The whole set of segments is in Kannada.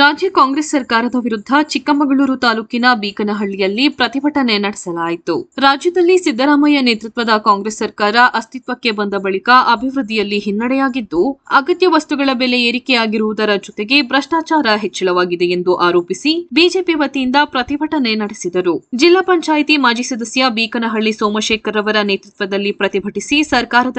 ರಾಜ್ಯ ಕಾಂಗ್ರೆಸ್ ಸರ್ಕಾರದ ವಿರುದ್ಧ ಚಿಕ್ಕಮಗಳೂರು ತಾಲೂಕಿನ ಬೀಕನಹಳ್ಳಿಯಲ್ಲಿ ಪ್ರತಿಭಟನೆ ನಡೆಸಲಾಯಿತು. ರಾಜ್ಯದಲ್ಲಿ ಸಿದ್ದರಾಮಯ್ಯ ನೇತೃತ್ವದ ಕಾಂಗ್ರೆಸ್ ಸರ್ಕಾರ ಅಸ್ತಿತ್ವಕ್ಕೆ ಬಂದ ಬಳಿಕ ಅಭಿವೃದ್ಧಿಯಲ್ಲಿ ಹಿನ್ನಡೆಯಾಗಿದ್ದು, ಅಗತ್ಯ ವಸ್ತುಗಳ ಬೆಲೆ ಏರಿಕೆಯಾಗಿರುವುದರ ಜೊತೆಗೆ ಭ್ರಷ್ಟಾಚಾರ ಹೆಚ್ಚಳವಾಗಿದೆ ಎಂದು ಆರೋಪಿಸಿ ಬಿಜೆಪಿ ವತಿಯಿಂದ ಪ್ರತಿಭಟನೆ ನಡೆಸಿದರು. ಜಿಲ್ಲಾ ಪಂಚಾಯಿತಿ ಮಾಜಿ ಸದಸ್ಯ ಬೀಕನಹಳ್ಳಿ ಸೋಮಶೇಖರ್ ಅವರ ನೇತೃತ್ವದಲ್ಲಿ ಪ್ರತಿಭಟಿಸಿ ಸರ್ಕಾರದ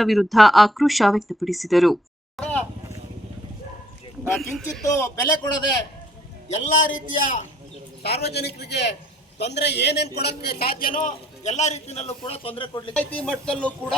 ವಿರುದ್ಧ ಆಕ್ರೋಶ ವ್ಯಕ್ತಪಡಿಸಿದರು. ಕಿಂಚಿತ್ತು ಬೆಲೆ ಕೊಡದೆ ಎಲ್ಲ ರೀತಿಯ ಸಾರ್ವಜನಿಕರಿಗೆ ತೊಂದರೆ ಏನೇನು ಕೊಡೋಕ್ಕೆ ಸಾಧ್ಯನೋ ಎಲ್ಲ ರೀತಿಯಲ್ಲೂ ಕೂಡ ತೊಂದರೆ ಕೊಡಲಿಕ್ಕೆ ಐತಿ ಮಟ್ಟದಲ್ಲೂ ಕೂಡ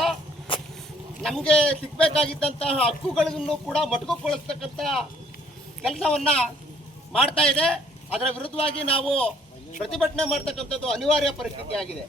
ನಮಗೆ ಸಿಗಬೇಕಾಗಿದ್ದಂತಹ ಹಕ್ಕುಗಳನ್ನು ಕೂಡ ಮಟ್ಕೊಳಿಸ್ತಕ್ಕಂಥ ಕೆಲಸವನ್ನು ಮಾಡ್ತಾ ಇದೆ. ಅದರ ವಿರುದ್ಧವಾಗಿ ನಾವು ಪ್ರತಿಭಟನೆ ಮಾಡ್ತಕ್ಕಂಥದ್ದು ಅನಿವಾರ್ಯ ಪರಿಸ್ಥಿತಿ ಆಗಿದೆ.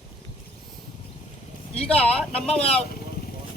ಈಗ ನಮ್ಮ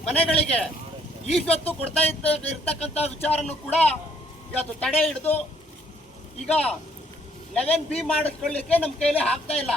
ಮನೆಗಳಿಗೆ ಈ ಸ್ವತ್ತು ಕೊಡ್ತಾ ಇದ್ದ ಇರ್ತಕ್ಕಂಥ ವಿಚಾರನೂ ಕೂಡ ಇವತ್ತು ತಡೆ ಹಿಡಿದು ಈಗ ಲೆವೆನ್ ಬಿ ಮಾಡಿಸ್ಕೊಳ್ಳಿಕ್ಕೆ ನಮ್ಮ ಕೈಲಿ ಆಗ್ತಾ ಇಲ್ಲ.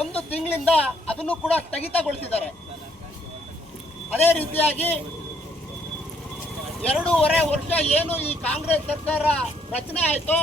ಒಂದು ತಿಂಗಳಿಂದ ಅದನ್ನು ಕೂಡ ಸ್ಥಗಿತಗೊಳಿಸಿದ್ದಾರೆ. ಅದೇ ರೀತಿಯಾಗಿ ಎರಡೂವರೆ ವರ್ಷ ಏನು ಈ ಕಾಂಗ್ರೆಸ್ ಸರ್ಕಾರ ರಚನೆ ಆಯಿತು,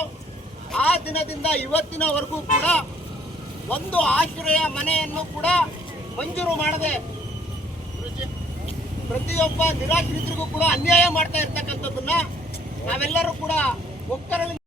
ಆ ದಿನದಿಂದ ಇವತ್ತಿನವರೆಗೂ ಕೂಡ ಒಂದು ಆಶ್ರಯ ಮನೆಯನ್ನು ಕೂಡ ಮಂಜೂರು ಮಾಡದೆ ಪ್ರತಿಯೊಬ್ಬ ನಿರಾಶ್ರಿತರಿಗೂ ಕೂಡ ಅನ್ಯಾಯ ಮಾಡ್ತಾ ಇರ್ತಕ್ಕಂಥದ್ದನ್ನ ನಾವೆಲ್ಲರೂ ಕೂಡ ಒಕ್ಕರಳಿ